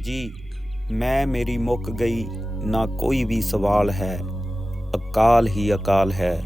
ਜੀ ਮੈਂ ਮੇਰੀ ਮੁੱਕ ਗਈ, ਨਾ ਕੋਈ ਵੀ ਸਵਾਲ ਹੈ। ਅਕਾਲ ਹੀ ਅਕਾਲ ਹੈ,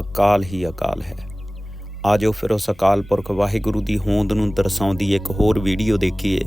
ਅਕਾਲ ਹੀ ਅਕਾਲ ਹੈ। ਆਜੋ ਫਿਰ ਉਸ ਅਕਾਲ ਪੁਰਖ ਵਾਹਿਗੁਰੂ ਦੀ ਹੋਂਦ ਨੂੰ ਦਰਸਾਉਂਦੀ ਇੱਕ ਹੋਰ ਵੀਡੀਓ ਦੇਖੀਏ।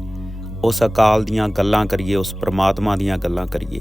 ਉਸ ਅਕਾਲ ਦੀਆਂ ਗੱਲਾਂ ਕਰੀਏ, ਉਸ ਪ੍ਰਮਾਤਮਾ ਦੀਆਂ ਗੱਲਾਂ ਕਰੀਏ।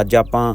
ਅੱਜ ਆਪਾਂ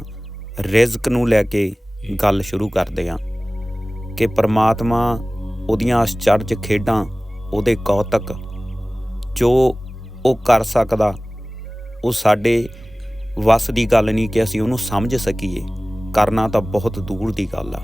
ਰਿਜ਼ਕ ਨੂੰ ਲੈ ਕੇ ਗੱਲ ਸ਼ੁਰੂ ਕਰਦੇ ਹਾਂ ਕਿ ਪ੍ਰਮਾਤਮਾ ਉਹਦੀਆਂ ਅਚਰਜ ਖੇਡਾਂ, ਉਹਦੇ ਕੌਤਕ, ਜੋ ਉਹ ਕਰ ਸਕਦਾ। ਉਹ ਸਾਡੇ ਵੱਸ ਦੀ ਗੱਲ ਨਹੀਂ ਕਿ ਅਸੀਂ ਉਹਨੂੰ ਸਮਝ ਸਕੀਏ। ਕਰਨਾ ਤਾਂ ਬਹੁਤ ਦੂਰ ਦੀ ਗੱਲ ਆ।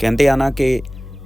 ਕਹਿੰਦੇ ਆ ਨਾ ਕਿ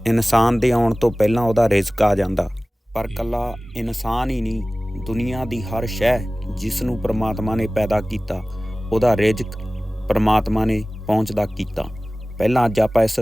ਇਨਸਾਨ ਦੇ ਆਉਣ ਤੋਂ ਪਹਿਲਾਂ ਉਹਦਾ ਰਿਜ਼ਕ ਆ ਜਾਂਦਾ। ਪਰ ਕੱਲਾ ਇਨਸਾਨ ਹੀ ਨਹੀਂ, ਦੁਨੀਆ ਦੀ ਹਰ ਸ਼ੈ ਜਿਸ ਨੂੰ ਪ੍ਰਮਾਤਮਾ ਨੇ ਪੈਦਾ ਕੀਤਾ, ਉਹਦਾ ਰਿਜ਼ਕ ਪ੍ਰਮਾਤਮਾ ਨੇ ਪਹੁੰਚਦਾ ਕੀਤਾ। ਪਹਿਲਾਂ ਅੱਜ ਆਪਾਂ ਇਸ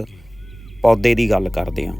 ਪੌਦੇ ਦੀ ਗੱਲ ਕਰਦੇ ਹਾਂ।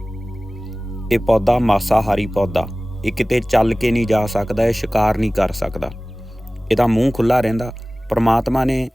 ਇਹ ਪੌਦਾ ਮਾਸਾਹਾਰੀ ਪੌਦਾ। ਇਹ ਕਿਤੇ ਚੱਲ ਕੇ ਨਹੀਂ ਜਾ ਸਕਦਾ, ਇਹ ਸ਼ਿਕਾਰ ਨਹੀਂ ਕਰ ਸਕਦਾ। ਇਹਦਾ ਮੂੰਹ ਖੁੱਲਾ ਰਹਿੰਦਾ। ਪਰਮਾਤਮਾ ਨੇ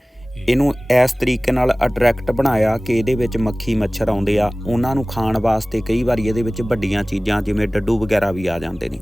ਇਹਨੂੰ ਇਸ ਤਰੀਕੇ ਨਾਲ ਅਟਰੈਕਟ ਬਣਾਇਆ ਕਿ ਇਹਦੇ ਵਿੱਚ ਮੱਖੀ ਮੱਛਰ ਆਉਂਦੇ ਆ। ਉਹਨਾਂ ਨੂੰ ਖਾਣ ਵਾਸਤੇ ਕਈ ਵਾਰੀ ਇਹਦੇ ਵਿੱਚ ਵੱਡੀਆਂ ਚੀਜ਼ਾਂ, ਜਿਵੇਂ ਡੱਡੂ ਵਗੈਰਾ ਵੀ ਆ ਜਾਂਦੇ ਨੇ।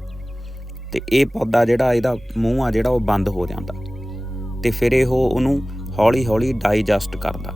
ਤੇ ਇਹ ਪੌਦਾ ਜਿਹੜਾ, ਇਹਦਾ ਮੂੰਹ ਆ ਜਿਹੜਾ, ਉਹ ਬੰਦ ਹੋ ਜਾਂਦਾ। ਤੇ ਫਿਰ ਇਹ ਉਹਨੂੰ ਹੌਲੀ ਹੌਲੀ ਡਾਈਜੈਸਟ ਕਰਦਾ।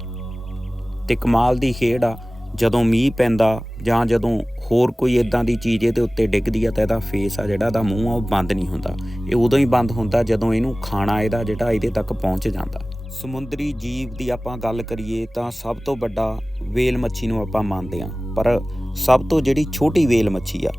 ਤੇ ਕਮਾਲ ਦੀ ਖੇਡ ਆ। ਜਦੋਂ ਮੀਂਹ ਪੈਂਦਾ ਜਾਂ ਜਦੋਂ ਹੋਰ ਕੋਈ ਇਦਾਂ ਦੀ ਚੀਜ਼ ਇਹਦੇ ਉੱਤੇ ਡਿੱਗਦੀ ਆ ਤਾਂ ਇਹਦਾ ਫੇਸ ਆ ਜਿਹੜਾ ਦਾ ਮੂੰਹ ਆ, ਉਹ ਬੰਦ ਨਹੀਂ ਹੁੰਦਾ। ਇਹ ਉਦੋਂ ਹੀ ਬੰਦ ਹੁੰਦਾ ਜਦੋਂ ਇਹਨੂੰ ਖਾਣਾ ਇਹਦਾ ਜਿਹੜਾ ਇਹਦੇ ਤੱਕ ਪਹੁੰਚ ਜਾਂਦਾ। ਸਮੁੰਦਰੀ ਜੀਵ ਦੀ ਆਪਾਂ ਗੱਲ ਕਰੀਏ ਤਾਂ ਸਭ ਤੋਂ ਵੱਡਾ ਵੇਲ ਮੱਛੀ ਨੂੰ ਆਪਾਂ ਮੰਨਦੇ ਆ ਪਰ ਸਭ ਤੋਂ ਜਿਹੜੀ ਛੋਟੀ ਵੇਲ ਮੱਛੀ ਆ,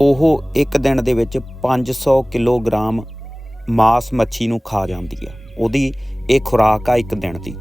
ਉਹ ਇੱਕ ਦਿਨ ਦੇ ਵਿੱਚ 500 ਕਿਲੋਗ੍ਰਾਮ ਮਾਸ ਮੱਛੀ ਨੂੰ ਖਾ ਜਾਂਦੀ ਆ। ਉਹਦੀ ਇਹ ਖੁਰਾਕ ਆ ਇੱਕ ਦਿਨ ਦੀ।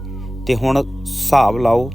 ਤੇ ਹੁਣ ਹਿਸਾਬ ਲਾਓ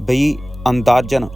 ਬਈ ਅੰਦਾਜ਼ਨ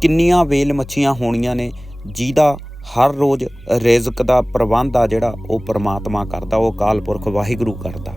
ਕਿੰਨੀਆਂ ਵੇਲ ਮੱਛੀਆਂ ਹੋਣੀਆਂ ਨੇ, ਜਿਹਦਾ ਹਰ ਰੋਜ਼ ਰਿਜ਼ਕ ਦਾ ਪ੍ਰਬੰਧ ਆ ਜਿਹੜਾ ਉਹ ਪ੍ਰਮਾਤਮਾ ਕਰਦਾ, ਉਹ ਅਕਾਲ ਪੁਰਖ ਵਾਹਿਗੁਰੂ ਕਰਦਾ।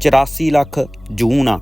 84 ਲੱਖ ਜੂਨ ਆ,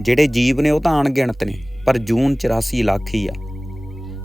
ਜਿਹੜੇ ਜੀਵ ਨੇ ਉਹ ਤਾਂ ਅਣਗਿਣਤ ਨੇ, ਪਰ ਜੂਨ 84 ਲੱਖ ਹੀ ਆ।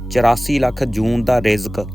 84 ਲੱਖ ਜੂਨ ਦਾ ਰਿਜ਼ਕ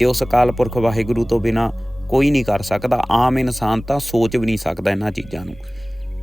ਇਹ ਉਸ ਅਕਾਲ ਪੁਰਖ ਵਾਹਿਗੁਰੂ ਤੋਂ ਬਿਨਾ ਕੋਈ ਨਹੀਂ ਕਰ ਸਕਦਾ, ਆਮ ਇਨਸਾਨ ਤਾਂ ਸੋਚ ਵੀ ਨਹੀਂ ਸਕਦਾ ਇਹਨਾਂ ਚੀਜ਼ਾਂ ਨੂੰ।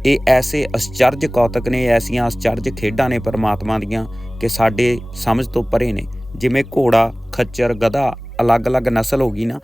ਇਹ ਐਸੇ ਅਚਰਜ ਕੌਤਕ ਨੇ, ਐਸੀਆਂ ਅਚਰਜ ਖੇਡਾਂ ਨੇ ਪਰਮਾਤਮਾ ਦੀਆਂ ਕਿ ਸਾਡੇ ਸਮਝ ਤੋਂ ਪਰੇ ਨੇ। ਜਿਵੇਂ ਘੋੜਾ, ਖੱਚਰ, ਗਧਾ ਅਲੱਗ-ਅਲੱਗ ਨਸਲ ਹੋ ਗਈ ਨਾ,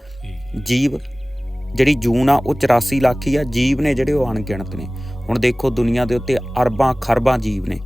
ਜੀਵ ਜਿਹੜੀ ਜੂਨ ਆ, ਉਹ 84 ਲੱਖ ਹੀ ਆ। ਜੀਵ ਨੇ ਜਿਹੜੇ ਉਹ ਅਣਗਿਣਤ ਨੇ। ਹੁਣ ਦੇਖੋ ਦੁਨੀਆ ਦੇ ਉੱਤੇ ਅਰਬਾਂ ਖਰਬਾਂ ਜੀਵ ਨੇ।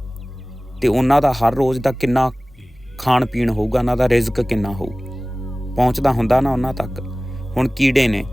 ਤੇ ਉਹਨਾਂ ਦਾ ਹਰ ਰੋਜ਼ ਦਾ ਕਿੰਨਾ ਖਾਣ ਪੀਣ ਹੋਊਗਾ, ਉਹਨਾਂ ਦਾ ਰਿਜ਼ਕ ਕਿੰਨਾ ਹੋਊ? ਪਹੁੰਚਦਾ ਹੁੰਦਾ ਨਾ ਉਹਨਾਂ ਤੱਕ। ਹੁਣ ਕੀੜੇ ਨੇ।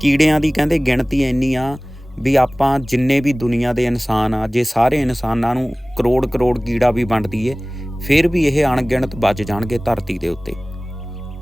ਕੀੜਿਆਂ ਦੀ ਕਹਿੰਦੇ ਗਿਣਤੀ ਇੰਨੀ ਆ ਵੀ ਆਪਾਂ ਜਿੰਨੇ ਵੀ ਦੁਨੀਆ ਦੇ ਇਨਸਾਨ ਆ, ਜੇ ਸਾਰੇ ਇਨਸਾਨਾਂ ਨੂੰ ਕਰੋੜ ਕਰੋੜ ਕੀੜਾ ਵੀ ਵੰਡ ਦਈਏ, ਫਿਰ ਵੀ ਇਹ ਅਣਗਿਣਤ ਬਚ ਜਾਣਗੇ ਧਰਤੀ ਦੇ ਉੱਤੇ।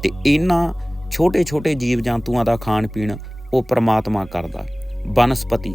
ਤੇ ਇਹਨਾਂ ਛੋਟੇ ਛੋਟੇ ਜੀਵ ਜੰਤੂਆਂ ਦਾ ਖਾਣ ਪੀਣ ਉਹ ਪ੍ਰਮਾਤਮਾ ਕਰਦਾ। ਬਨਸਪਤੀ,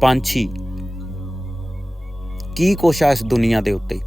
ਪੰਛੀ, ਕੀ ਕੁਛ ਆ ਇਸ ਦੁਨੀਆ ਦੇ ਉੱਤੇ?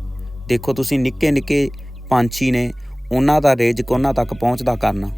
ਦੇਖੋ ਤੁਸੀਂ ਨਿੱਕੇ ਨਿੱਕੇ ਪੰਛੀ ਨੇ, ਉਹਨਾਂ ਦਾ ਰੇਜ ਉਹਨਾਂ ਤੱਕ ਪਹੁੰਚਦਾ ਕਰਨਾ।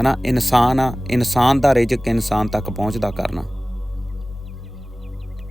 ਹਨਾ, ਇਨਸਾਨ ਆ, ਇਨਸਾਨ ਦਾ ਰਿਜ਼ਕ ਇਨਸਾਨ ਤੱਕ ਪਹੁੰਚਦਾ ਕਰਨਾ।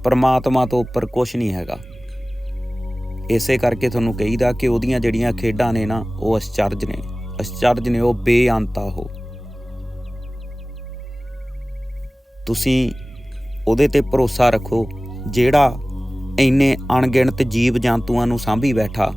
ਪਰਮਾਤਮਾ ਤੋਂ ਉੱਪਰ ਕੁਝ ਨਹੀਂ ਹੈਗਾ। ਇਸੇ ਕਰਕੇ ਤੁਹਾਨੂੰ ਕਹੀਦਾ ਕਿ ਉਹਦੀਆਂ ਜਿਹੜੀਆਂ ਖੇਡਾਂ ਨੇ ਨਾ, ਉਹ ਅਚਰਜ ਨੇ। ਅਚਰਜ ਨੇ, ਉਹ ਬੇਅੰਤਾ ਹੋ। ਤੁਸੀਂ ਉਹਦੇ ਤੇ ਭਰੋਸਾ ਰੱਖੋ, ਜਿਹੜਾ ਇੰਨੇ ਅਣਗਿਣਤ ਜੀਵ ਜੰਤੂਆਂ ਨੂੰ ਸਾਂਭੀ ਬੈਠਾ,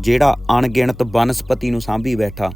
ਜਿਹੜਾ ਅਣਗਿਣਤ ਬਨਸਪਤੀ ਨੂੰ ਸਾਂਭੀ ਬੈਠਾ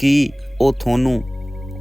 ਕਿ ਉਹ ਤੁਹਾਨੂੰ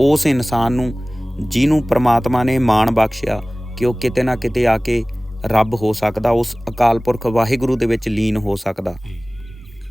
ਉਸ ਇਨਸਾਨ ਨੂੰ, ਜਿਹਨੂੰ ਪ੍ਰਮਾਤਮਾ ਨੇ ਮਾਣ ਬਖਸ਼ਿਆ, ਕਿ ਉਹ ਕਿਤੇ ਨਾ ਕਿਤੇ ਆ ਕੇ ਰੱਬ ਹੋ ਸਕਦਾ, ਉਸ ਅਕਾਲ ਪੁਰਖ ਵਾਹਿਗੁਰੂ ਦੇ ਵਿੱਚ ਲੀਨ ਹੋ ਸਕਦਾ।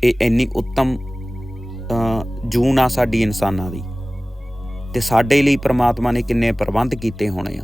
ਇਹ ਇੰਨੀ ਉੱਤਮ ਜੂਨ ਆ ਸਾਡੀ ਇਨਸਾਨਾਂ ਦੀ। ਤੇ ਸਾਡੇ ਲਈ ਪ੍ਰਮਾਤਮਾ ਨੇ ਕਿੰਨੇ ਪ੍ਰਬੰਧ ਕੀਤੇ ਹੋਣੇ ਆ।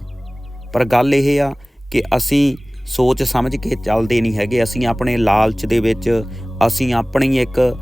ਪਰ ਗੱਲ ਇਹ ਆ ਕਿ ਅਸੀਂ ਸੋਚ ਸਮਝ ਕੇ ਚੱਲਦੇ ਨਹੀਂ ਹੈਗੇ, ਅਸੀਂ ਆਪਣੇ ਲਾਲਚ ਦੇ ਵਿੱਚ, ਅਸੀਂ ਆਪਣੀ ਇੱਕ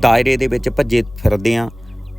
ਦਾਇਰੇ ਦੇ ਵਿੱਚ ਭੱਜੇ ਫਿਰਦੇ ਆ।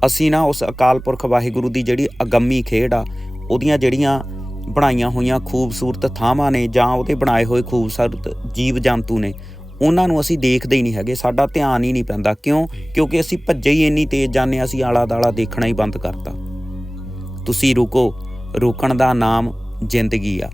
ਅਸੀਂ ਨਾ ਉਸ ਅਕਾਲ ਪੁਰਖ ਵਾਹਿਗੁਰੂ ਦੀ ਜਿਹੜੀ ਅਗੰਮੀ ਖੇਡ ਆ, ਉਹਦੀਆਂ ਜਿਹੜੀਆਂ ਬਣਾਈਆਂ ਹੋਈਆਂ ਖੂਬਸੂਰਤ ਥਾਵਾਂ ਨੇ ਜਾਂ ਉਹਦੇ ਬਣਾਏ ਹੋਏ ਖੂਬਸੂਰਤ ਜੀਵ ਜੰਤੂ ਨੇ, ਉਹਨਾਂ ਨੂੰ ਅਸੀਂ ਦੇਖਦੇ ਹੀ ਨਹੀਂ ਹੈਗੇ, ਸਾਡਾ ਧਿਆਨ ਹੀ ਨਹੀਂ ਪੈਂਦਾ। ਕਿਉਂ? ਕਿਉਂਕਿ ਅਸੀਂ ਭੱਜੇ ਹੀ ਇੰਨੀ ਤੇਜ਼ ਜਾਂਦੇ ਅਸੀਂ ਆਲਾ ਦਾਲਾ ਦੇਖਣਾ ਹੀ ਬੰਦ ਕਰਤਾ। ਤੁਸੀਂ ਰੁਕੋ, ਰੁਕਣ ਦਾ ਨਾਮ ਜ਼ਿੰਦਗੀ ਆ।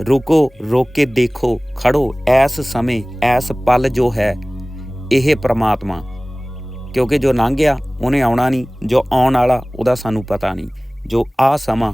ਰੁਕੋ, ਰੋਕ ਕੇ ਦੇਖੋ, ਖੜੋ, ਐਸ ਸਮੇਂ, ਐਸ ਪਲ ਜੋ ਹੈ, ਇਹ ਪ੍ਰਮਾਤਮਾ। ਕਿਉਂਕਿ ਜੋ ਲੰਘ ਗਿਆ, ਉਹਨੇ ਆਉਣਾ ਨਹੀਂ, ਜੋ ਆਉਣ ਵਾਲਾ, ਉਹਦਾ ਸਾਨੂੰ ਪਤਾ ਨਹੀਂ। ਜੋ ਆ ਸਮਾਂ,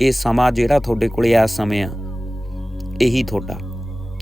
ਇਹ ਸਮਾਂ ਜਿਹੜਾ ਤੁਹਾਡੇ ਕੋਲੇ ਆ ਸਮੇਂ ਆ, ਇਹੀ ਤੁਹਾਡਾ।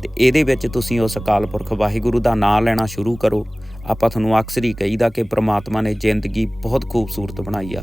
ਤੇ ਇਹਦੇ ਵਿੱਚ ਤੁਸੀਂ ਉਸ ਅਕਾਲ ਪੁਰਖ ਵਾਹਿਗੁਰੂ ਦਾ ਨਾਮ ਲੈਣਾ ਸ਼ੁਰੂ ਕਰੋ। ਆਪਾਂ ਤੁਹਾਨੂੰ ਅਕਸਰ ਹੀ ਕਹੀਦਾ ਕਿ ਪ੍ਰਮਾਤਮਾ ਨੇ ਜ਼ਿੰਦਗੀ ਬਹੁਤ ਖੂਬਸੂਰਤ ਬਣਾਈ ਆ।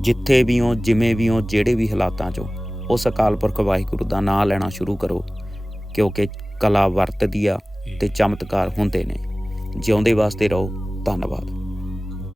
ਜਿੱਥੇ ਵੀ ਹੋ, ਜਿਵੇਂ ਵੀ ਹੋ, ਜਿਹੜੇ ਵੀ ਹਾਲਾਤਾਂ 'ਚੋਂ ਉਸ ਅਕਾਲ ਪੁਰਖ ਵਾਹਿਗੁਰੂ ਦਾ ਨਾਮ ਲੈਣਾ ਸ਼ੁਰੂ ਕਰੋ। ਕਿਉਂਕਿ ਕਲਾ ਵਰਤਦੀ ਆ ਤੇ ਚਮਤਕਾਰ ਹੁੰਦੇ ਨੇ। ਜਿਉਂਦੇ ਵਾਸਤੇ ਰਹੋ। ধন্যবাদ।